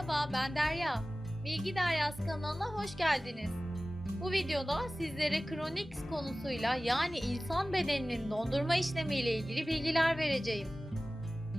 Merhaba ben Derya. Bilgi Deryası kanalına hoş geldiniz. Bu videoda sizlere Chronix konusuyla yani insan bedeninin dondurma işlemiyle ilgili bilgiler vereceğim.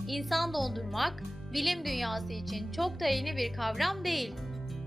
İnsan dondurmak bilim dünyası için çok da yeni bir kavram değil.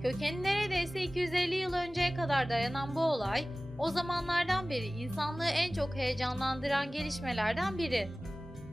Kökeni neredeyse 250 yıl önceye kadar dayanan bu olay o zamanlardan beri insanlığı en çok heyecanlandıran gelişmelerden biri.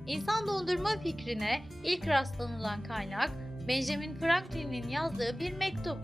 İnsan dondurma fikrine ilk rastlanılan kaynak Benjamin Franklin'in yazdığı bir mektup.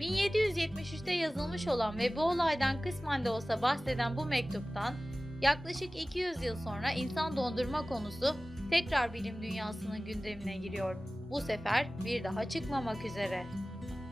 1773'te yazılmış olan ve bu olaydan kısmen de olsa bahseden bu mektuptan yaklaşık 200 yıl sonra insan dondurma konusu tekrar bilim dünyasının gündemine giriyor. Bu sefer bir daha çıkmamak üzere.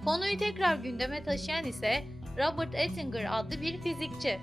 Konuyu tekrar gündeme taşıyan ise Robert Ettinger adlı bir fizikçi.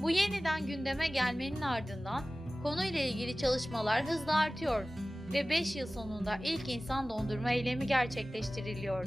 Bu yeniden gündeme gelmenin ardından konuyla ilgili çalışmalar hızla artıyor ve 5 yıl sonunda ilk insan dondurma eylemi gerçekleştiriliyor.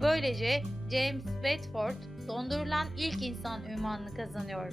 Böylece James Bedford dondurulan ilk insan ünvanını kazanıyor.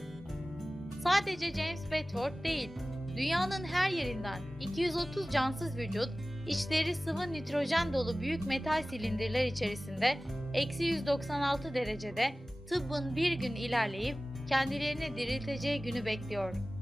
Sadece James Bedford değil, dünyanın her yerinden 230 cansız vücut, içleri sıvı nitrojen dolu büyük metal silindirler içerisinde eksi 196 derecede tıbbın bir gün ilerleyip kendilerini dirilteceği günü bekliyor.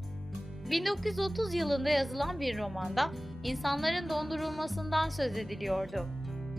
1930 yılında yazılan bir romanda insanların dondurulmasından söz ediliyordu.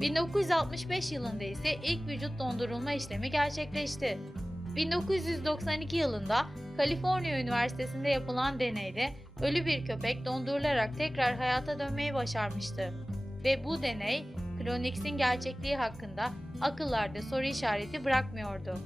1965 yılında ise ilk vücut dondurulma işlemi gerçekleşti. 1992 yılında Kaliforniya Üniversitesi'nde yapılan deneyde ölü bir köpek dondurularak tekrar hayata dönmeyi başarmıştı. Ve bu deney Chronix'in gerçekliği hakkında akıllarda soru işareti bırakmıyordu.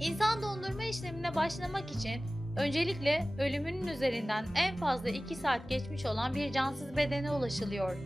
İnsan dondurma işlemine başlamak için öncelikle ölümünün üzerinden en fazla 2 saat geçmiş olan bir cansız bedene ulaşılıyor.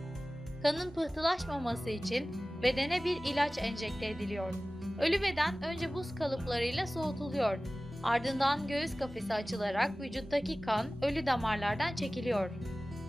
Kanın pıhtılaşmaması için bedene bir ilaç enjekte ediliyor. Ölü beden önce buz kalıplarıyla soğutuluyor. Ardından göğüs kafesi açılarak vücuttaki kan ölü damarlardan çekiliyor.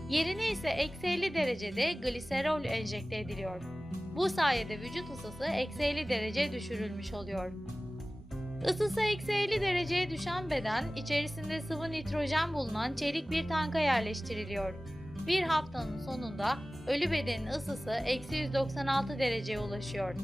Yerine ise eksi 50 derecede gliserol enjekte ediliyor. Bu sayede vücut ısısı eksi 50 dereceye düşürülmüş oluyor. Isısı eksi 50 dereceye düşen beden içerisinde sıvı nitrojen bulunan çelik bir tanka yerleştiriliyor. Bir haftanın sonunda ölü bedenin ısısı eksi 196 dereceye ulaşıyor.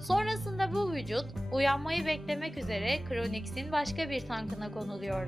Sonrasında bu vücut uyanmayı beklemek üzere Chronix'in başka bir tankına konuluyor.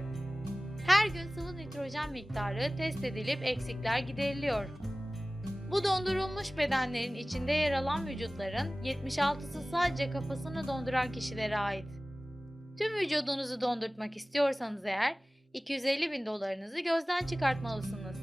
Her gün sıvı nitrojen miktarı test edilip eksikler gideriliyor. Bu dondurulmuş bedenlerin içinde yer alan vücutların 76'sı sadece kafasını donduran kişilere ait. Tüm vücudunuzu dondurtmak istiyorsanız eğer 250 bin dolarınızı gözden çıkartmalısınız.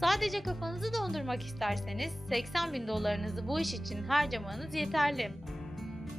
Sadece kafanızı dondurmak isterseniz 80 bin dolarınızı bu iş için harcamanız yeterli.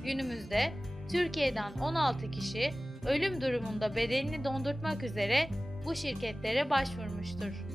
Günümüzde Türkiye'den 16 kişi ölüm durumunda bedenini dondurtmak üzere bu şirketlere başvurmuştur.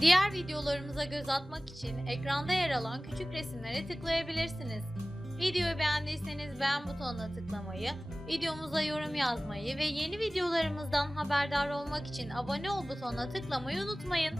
Diğer videolarımıza göz atmak için ekranda yer alan küçük resimlere tıklayabilirsiniz. Videoyu beğendiyseniz beğen butonuna tıklamayı, videomuza yorum yazmayı ve yeni videolarımızdan haberdar olmak için abone ol butonuna tıklamayı unutmayın.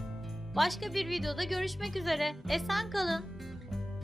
Başka bir videoda görüşmek üzere. Esen kalın.